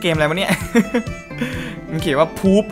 เกมอะไรวะเนี่ย มันเขียนว่าพูบ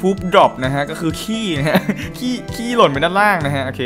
พูบดรอปนะฮะ ก็คือขี้นะฮะ ขี้ขี้หล่นไปด้านล่างนะฮะ โอเค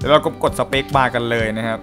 แล้วเราก็กดสเปคบาร์กันเลยนะครับ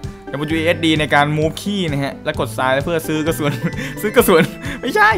WSD ในการ move ขี้นะฮะ แล้วกดซ้ายเพื่อซื้อกระสุน ซื้อกระสุน ไม่ใช่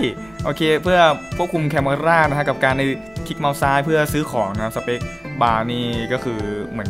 โอเค เพื่อควบคุมแคมเมรานะฮะ กับการในคลิกเมาส์ซ้ายเพื่อซื้อของนะครับสเปคบาร์นี่ก็คือเหมือน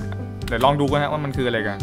เดี๋ยวลองดูกันนะว่ามันคืออะไรกัน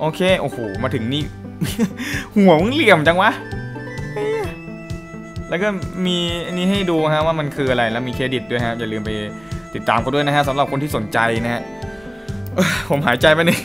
โอเค โอ้โห มาถึงนี่ หัวมึงเหลี่ยมจังวะ แล้วก็มีอันนี้ให้ดูฮะว่ามันคืออะไรแล้วมีเครดิตด้วยฮะอย่าลืมไปติดตามกันด้วยนะฮะสำหรับคนที่สนใจนะฮะผมหายใจไปนี่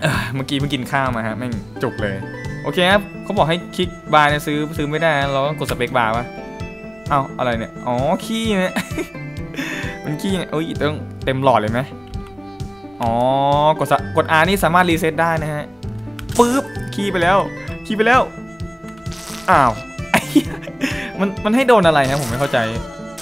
เอ้อเมื่อกี้เพิ่งกินข้าวมาฮะแม่งจุกเลย โอเคครับเขาบอกให้คลิกบาร์เนี่ยซื้อซื้อไม่ได้นะเราต้องกดสเปคบาร์ปะเอ้าอะไรเนี่ยอ๋อขี้เนี่ยมันขี้เนี่ยเอ้ยต้องเต็มหลอดเลยไหมอ๋อกดสะกด R นี่สามารถรีเซ็ตได้นะฮะปึ๊บขี้ไปแล้วขี้ไปแล้ว อ้าวมันมันให้โดนอะไรนะผมไม่เข้าใจ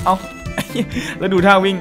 เอ้าไอ้เหี้ยแล้วดูท่าวิ่ง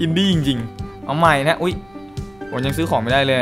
อินดี้จริงๆ เอาใหม่นะ อุ้ยผมยังซื้อของไม่ได้เลย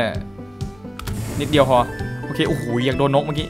นิดเดียวพอ โอเค โอ้โห อยากโดนนกเมื่อกี้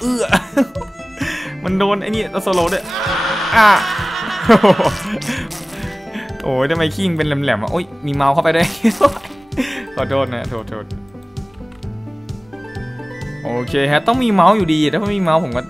เอื้อ มันโดนไอ้นี่แล้วโซโลด้วยอะโอ้ยทำไมคิงเป็นแหลมๆอะโอ้ย มีเมาส์เข้าไปด้วยขอโทษนะโทษโทษโอเคฮะ ต้องมีเมาส์อยู่ดี ถ้าไม่มีเมาส์ผมก็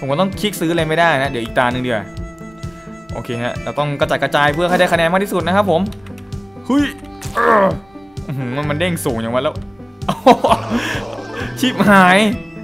ผมก็ต้องคลิกซื้ออะไรไม่ได้นะ เดี๋ยวอีกตาหนึ่งเดียวโอเคฮะ เราต้องกระจายกระจายเพื่อให้ได้คะแนนมากที่สุดนะครับผมเฮ้ยเอออื้อหือมันมันเด้งสูงอย่างวะแล้วชิบหาย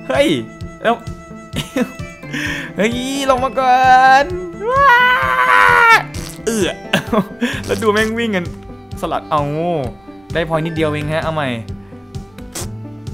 เฮ้ย แล้ว เฮ้ย ลงมาก่อนเอือแล้วดูแม่งวิ่งกัน สลัดเอา ได้พอยนิดเดียวเองฮะ เอาใหม่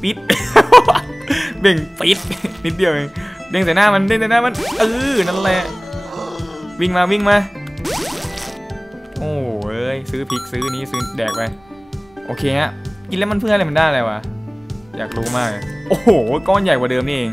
ปิด เบ่งปิด นิดเดียวเอง เด้งใส่หน้ามันเด้งใส่หน้ามันเออนั่นแหละวิ่งมาวิ่งมา โอ้ยซื้อพริกซื้อนี้ซื้อแดกไปโอเคฮะกินแล้วมันเพื่ออะไรมันได้อะไรวะอยากรู้มาก โอ้โหก้อนใหญ่กว่าเดิมนี่เอง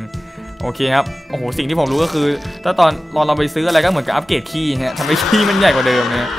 โอเคครับโอ้โหสิ่งที่ผมรู้ก็คือ ถ้าตอนตอนเราไปซื้ออะไรก็เหมือนกับอัปเกรดคีย์ฮะทำให้คีย์มันใหญ่กว่าเดิมนะ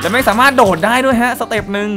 และไม่สามารถโดดได้ด้วยฮะสเต็ปหนึ่ง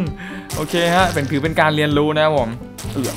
โอเคฮะเป็นถือเป็นการเรียนรู้นะครับผมเออ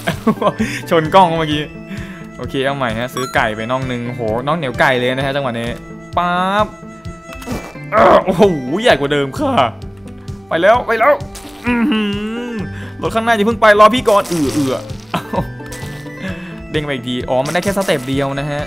ชนกล้องเมื่อกี้ โอเคเอาใหม่ฮะซื้อไก่ไปน่องหนึ่งโหน่องเหนียวไก่เลยนะฮะจังหวะนี้ป๊าบโอ้โหใหญ่กว่าเดิมค่ะ ไปแล้วไปแล้วรถข้างหน้าอย่าเพิ่งไปรอพี่ก่อนเอือเอือเด้งไปอีกทีอ๋อมันได้แค่สเต็ปเดียวนะฮะ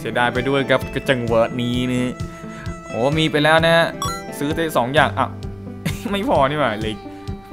เสียดายไปด้วยครับกระจังเวิร์ดนี้นี่โอ้มีไปแล้วนะฮะซื้อได้สองอย่างอะไม่พอนี่หว่าเลย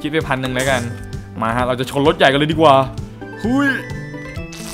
คิดไปพันหนึ่งแล้วกัน มาฮะเราจะชนรถใหญ่กันเลยดีกว่า หุย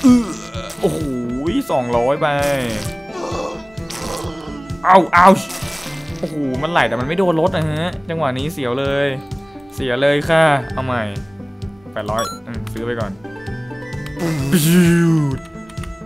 เออ อ้โหสองร้อยไปเอาเอาโอ้โหมันไหลแต่มันไม่โดนรถนะฮะ จังหวะนี้เสียวเลย เสียเลยค่ะ เอาใหม่แปดร้อยซื้อไปก่อนบิว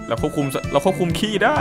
เราควบคุมเราควบคุมขี้ได้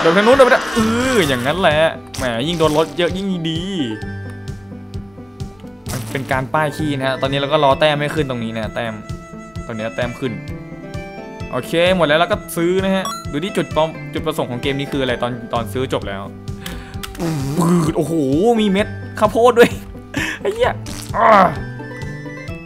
เดี๋ยวทางนู้นเดี๋ยวไปเอออย่างนั้นแหละแหมยิ่งโดนรถเยอะยิ่งดี เป็นการป้ายขี้นะฮะ ตอนนี้เราก็รอแต้มไม่ขึ้นตรงนี้นะแต้ม อนนี้แต้มขึ้น โอเค หมดแล้วเราก็ซื้อนะฮะ ดูที่จุดจุดประสงค์ของเกมนี้คืออะไรตอนตอนซื้อจบแล้วปืดโอ้โห มีเม็ดข้าวโพดด้วย ไอ้เหี้ย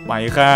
ไปค่ะ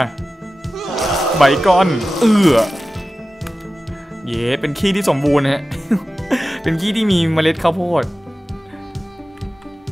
ใบก้อน เอือเย้เป็นขี้ที่สมบูรณ์นะฮะ เป็นขี้ที่มีเมล็ดข้าวโพด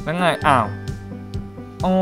นั่งไง อ้าว อ๋อ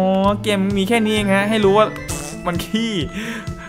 เกมมีแค่นี้เองฮะ ให้รู้ว่ามันขี้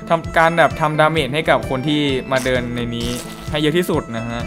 ทำการแบบทำดาเมจให้กับคนที่มาเดินในนี้ให้เยอะที่สุดนะฮะ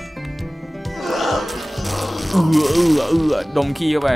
เอือเอือเออดมขี้เข้าไป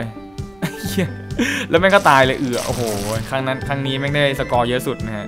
แล้วแม่งก็ตายเลยเอือโอ้โหครั้งนั้นครั้งนี้แม่งได้สกอร์เยอะสุดนะฮะ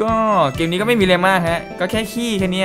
ก็เกมนี้ก็ไม่มีอะไรมากฮะ ก็แค่ขี้แค่นี้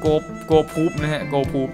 โกโกพูปนะฮะโกพูป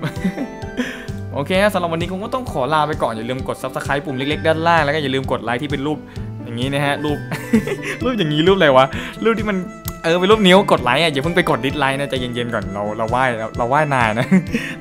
โอเคฮะสำหรับวันนี้คงก็ต้องขอลาไปก่อน อย่าลืมกด subscribe ปุ่มเล็กๆด้านล่างแล้วก็อย่าลืมกดไลค์ที่เป็นรูปอย่างนี้นะฮะรูปรูปอย่างนี้รูปอะไรวะรูปที่มัน เออเป็นรูปนิ้วกดไลค์อะอย่าเพิ่งไปกดดิสไลค์นะใจเย็นๆก่อนเราเราไหว้เราไหว้นายนะ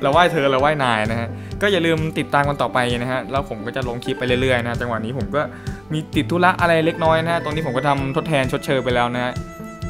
เราไหว้เธอเราไหว้นายนะฮะก็อย่าลืมติดตามกันต่อไปนะฮะแล้วผมก็จะลงคลิปไปเรื่อยๆนะจังหวะนี้ผมก็มีติดธุระอะไรเล็กน้อยนะฮะตรงนี้ผมก็ทำทดแทนชดเชยไปแล้วนะฮะ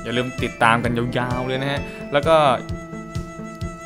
อย่าลืมติดตามกันยาวๆเลยนะฮะแล้วก็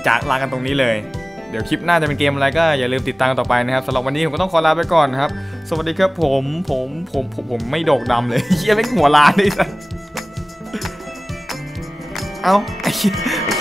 จากลากันตรงนี้เลย เดี๋ยวคลิปหน้าจะเป็นเกมอะไรก็อย่าลืมติดตามกันต่อไปนะครับสำหรับวันนี้ผมก็ต้องขอลาไปก่อนนะครับ สวัสดีครับผมผมผมผมผมไม่โดกดำเลยเฮียไม่หัวล้านเลยสัส Oh, เอ้า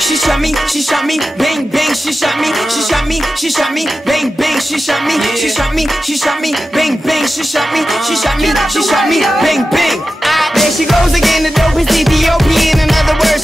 She shot me, she shot me, bang bang. She shot me, she shot me, she shot me, bang bang. She shot me, she shot me, she shot me, bang bang. She shot me, she shot me, she shot me, bang bang. Ah, there she goes again. The dope is Ethiopian. In other words.